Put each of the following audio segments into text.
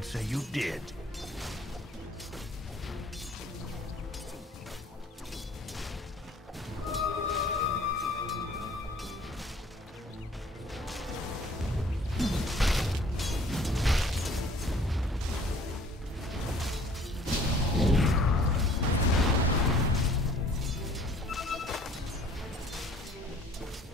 And say you did.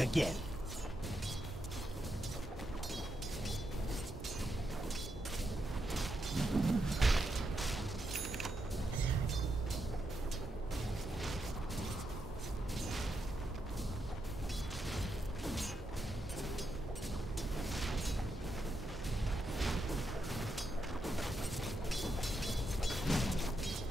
Again.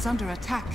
Is under attack.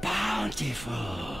Bountiful.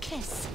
Kiss.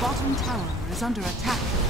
Bottom tower is under attack.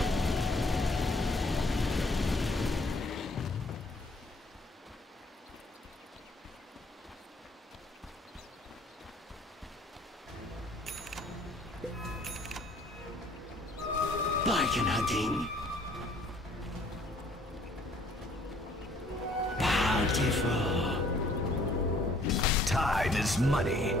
Time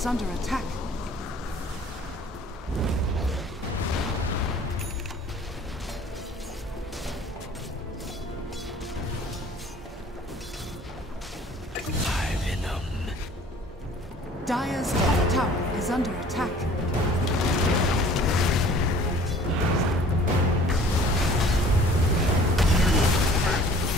is under attack.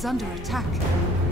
Is under attack.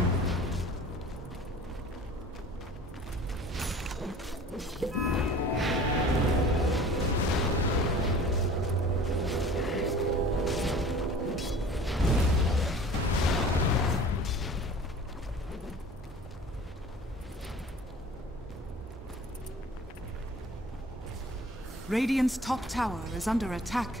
Radiant's top tower is under attack.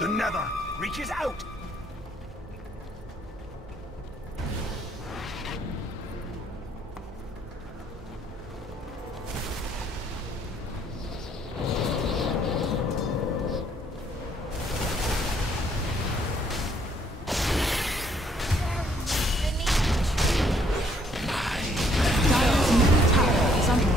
The nether reaches out.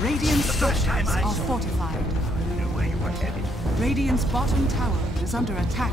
Radiant's structures are fortified. Knew where you were headed. Radiant's bottom tower is under attack.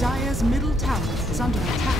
Dire's middle tower is under attack.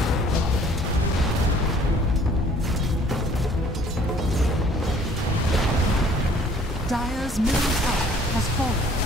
Dire's middle tower has fallen.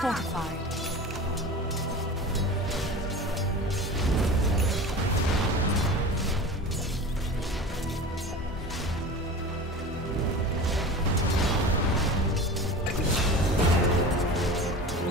fortified.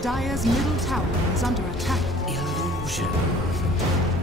Dire's middle tower is under attack. Illusion.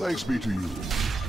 Thanks be to you.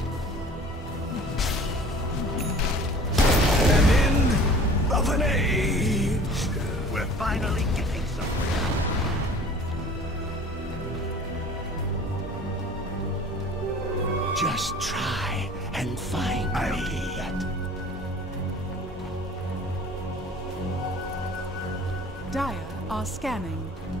Dire are scanning.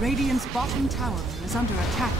Radiant's bottom tower is under attack.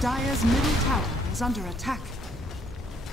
Dire's middle tower is under attack.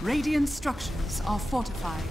Radiant structures are fortified.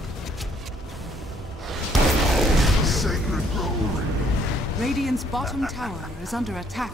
Radiant's bottom tower is under attack.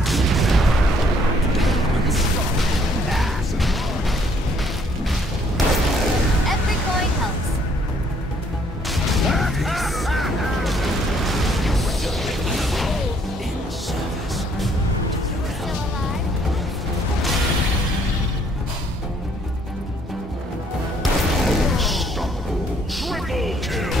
Triple kill.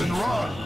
And run.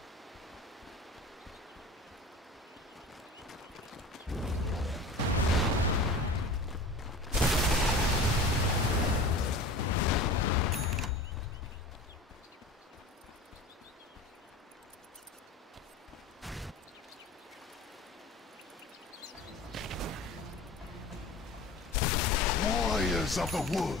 Of the wood.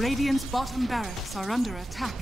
Radiant's bottom barracks are under attack.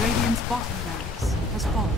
Radiant's bottom barracks has fallen.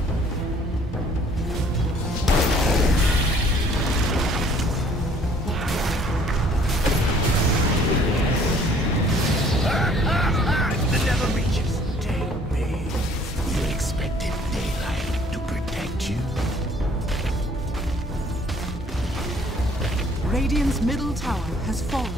Radiant's middle tower has fallen.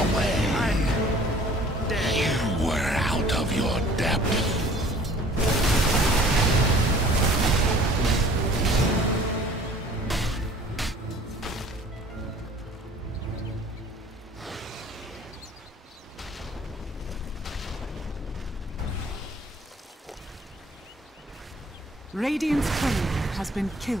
Radiance player has been killed.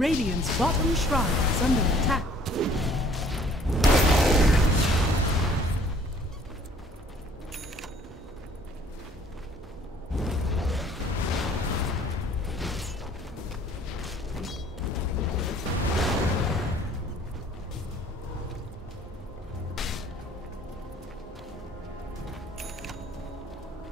Radiant's bottom shrine is under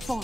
fall.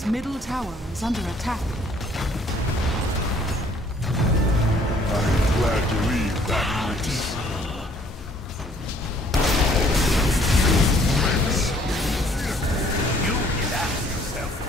Dire's middle tower is under attack. I'm glad to leave that place.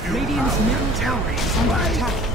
Radiant's middle tower is under attack.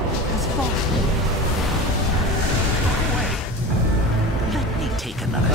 tower has fallen. Let me take another.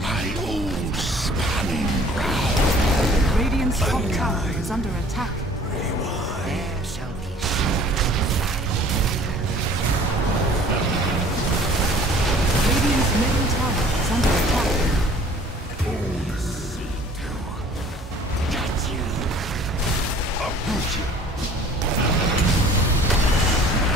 My old spanning ground. Radiant's top tower is under attack.